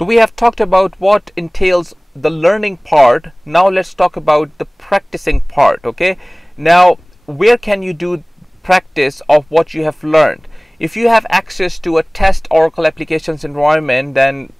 So we have talked about what entails the learning part. Now let's talk about the practicing part. Okay. Now where can you do practice of what you have learned? If you have access to a test Oracle applications environment, then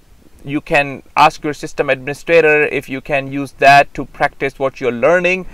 you can ask your system administrator if you can use that to practice what you're learning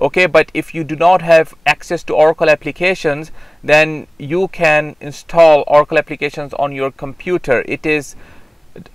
okay but if you do not have access to Oracle applications then you can install Oracle applications on your computer it is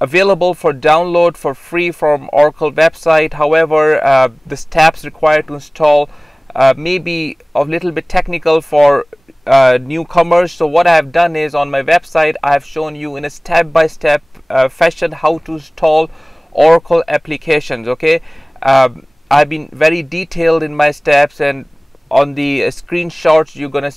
available for download for free from Oracle website. However uh, the steps required to install uh, may be a little bit technical for uh, newcomers. So what I have done is on my website I have shown you in a step-by-step -step, uh, fashion how to install Oracle applications okay? Um, I've been very detailed in my steps and on the uh, screenshots you're gonna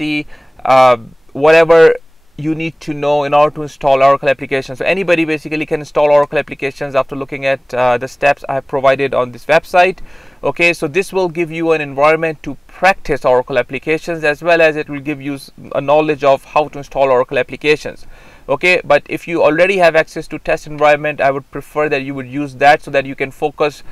see uh, whatever you need to know in order to install Oracle applications. So anybody basically can install Oracle applications after looking at uh, the steps I have provided on this website. Okay, so this will give you an environment to practice Oracle applications as well as it will give you a knowledge of how to install Oracle applications. Okay, but if you already have access to test environment, I would prefer that you would use that so that you can focus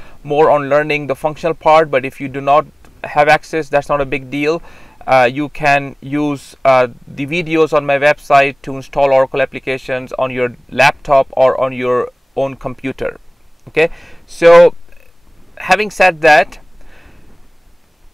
more on learning the functional part. But if you do not have access, that's not a big deal uh, you can use uh, the videos on my website to install Oracle applications on your laptop or on your own computer okay? So having said that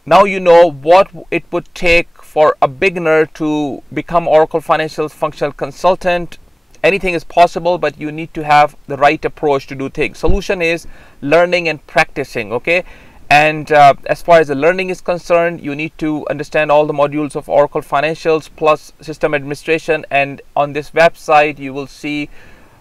now you know what it would take for a beginner to become Oracle Financials functional consultant. Anything is possible but you need to have the right approach to do things. Solution is learning and practicing okay and uh, as far as the learning is concerned you need to understand all the modules of Oracle Financials plus system administration. And on this website you will see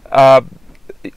uh,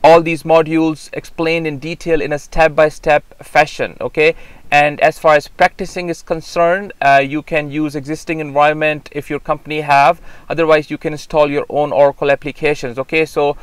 all these modules explained in detail in a step-by-step -step fashion okay? And as far as practicing is concerned uh, you can use existing environment if your company have. Otherwise you can install your own Oracle applications okay? So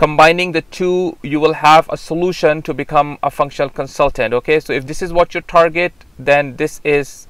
combining the two you will have a solution to become a functional consultant okay? So if this is what your target then this is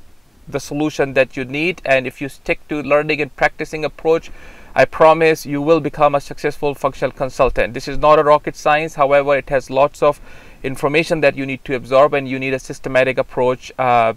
the solution that you need. And if you stick to learning and practicing approach I promise you will become a successful functional consultant. This is not a rocket science. However it has lots of information that you need to absorb and you need a systematic approach uh,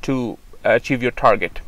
to achieve your target